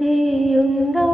Khi.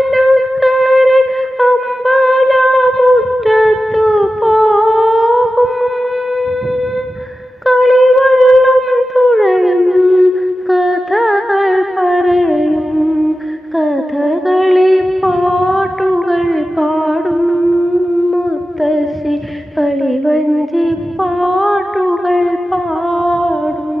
വഞ്ചി വഞ്ചിപ്പാട്ടുകൾ പാടും.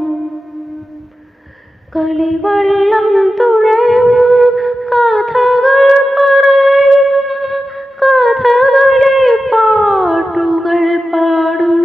കളിവള്ളം തുഴയും കഥകൾ പറയും കഥകളെ പാട്ടുകൾ പാടും.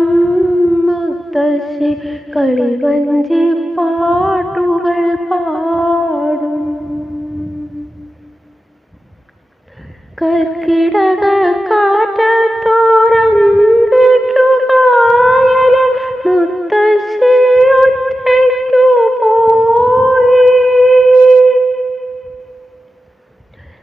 തശി കളിവഞ്ചി പാട്ടുകൾ പാടും. കർക്കിടക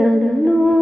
நடந்தோ